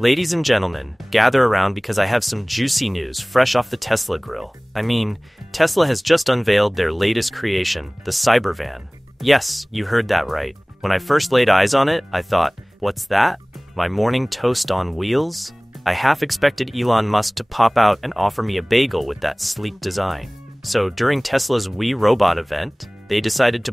Ladies and gentlemen, gather around because I have some juicy news fresh off the Tesla grill. I mean, Tesla has just unveiled their latest creation, the Cybervan. Yes, you heard that right. When I first laid eyes on it, I thought, what's that? My morning toast on wheels? I half expected Elon Musk to pop out and offer me a bagel with that sleek design. So during Tesla's We Robot event, they decided to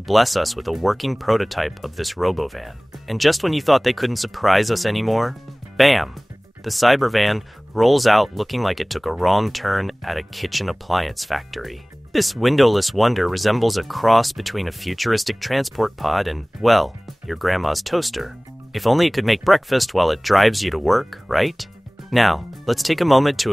bless us with a working prototype of this Robovan. And just when you thought they couldn't surprise us anymore, bam! The Cybervan rolls out looking like it took a wrong turn at a kitchen appliance factory. This windowless wonder resembles a cross between a futuristic transport pod and, well, your grandma's toaster. If only it could make breakfast while it drives you to work, right? Now, let's take a moment to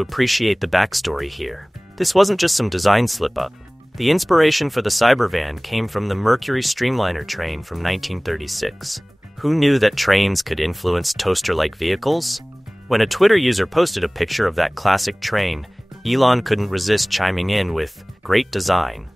appreciate the backstory here. This wasn't just some design slip up. The inspiration for the Cybervan came from the Mercury Streamliner train from 1936. Who knew that trains could influence toaster like vehicles? When a Twitter user posted a picture of that classic train, Elon couldn't resist chiming in with, Great design.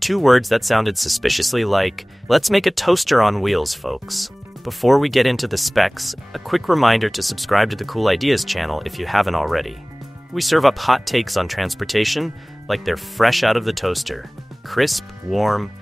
Two words that sounded suspiciously like, let's make a toaster on wheels, folks. Before we get into the specs, a quick reminder to subscribe to the Cool Ideas channel if you haven't already. We serve up hot takes on transportation like they're fresh out of the toaster crisp, warm,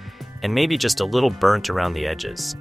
and maybe just a little burnt around the edges.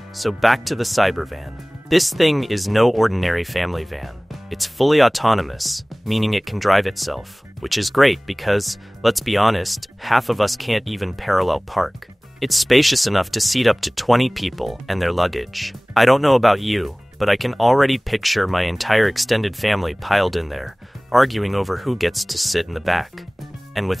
So back to the Cybervan. This thing is no ordinary family van. It's fully autonomous, meaning it can drive itself, which is great because, let's be honest, half of us can't even parallel park. It's spacious enough to seat up to 20 people and their luggage. I don't know about you, but I can already picture my entire extended family piled in there, arguing over who gets to sit in the back. And with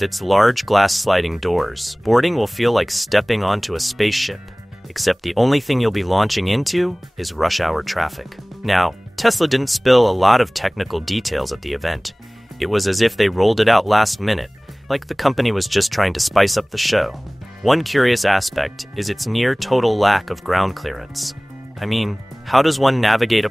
its large glass sliding doors, boarding will feel like stepping onto a spaceship, except the only thing you'll be launching into is rush hour traffic. Now, Tesla didn't spill a lot of technical details at the event. It was as if they rolled it out last minute, like the company was just trying to spice up the show. One curious aspect is its near total lack of ground clearance. I mean, how does one navigate a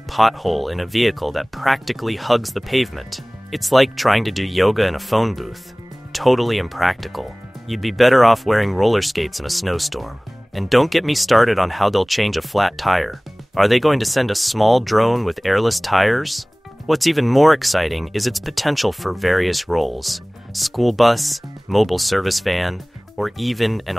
pothole in a vehicle that practically hugs the pavement? It's like trying to do yoga in a phone booth. Totally impractical. You'd be better off wearing roller skates in a snowstorm. And don't get me started on how they'll change a flat tire. Are they going to send a small drone with airless tires? What's even more exciting is its potential for various roles school bus, mobile service van, or even an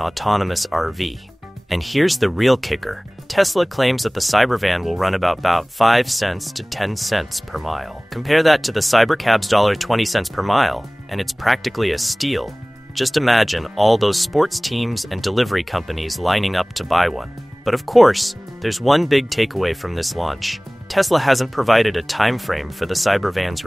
autonomous RV. And here's the real kicker Tesla claims that the Cybervan will run about, about 5 cents to 10 cents per mile. Compare that to the Cybercab's $20 cents per mile, and it's practically a steal. Just imagine all those sports teams and delivery companies lining up to buy one. But of course, there's one big takeaway from this launch. Tesla hasn't provided a timeframe for the Cybervan's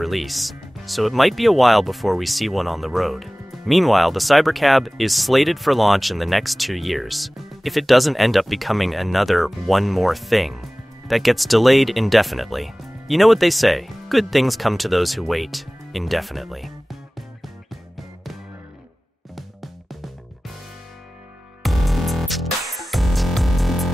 release, so it might be a while before we see one on the road. Meanwhile, the Cybercab is slated for launch in the next two years, if it doesn't end up becoming another one more thing that gets delayed indefinitely. You know what they say good things come to those who wait indefinitely.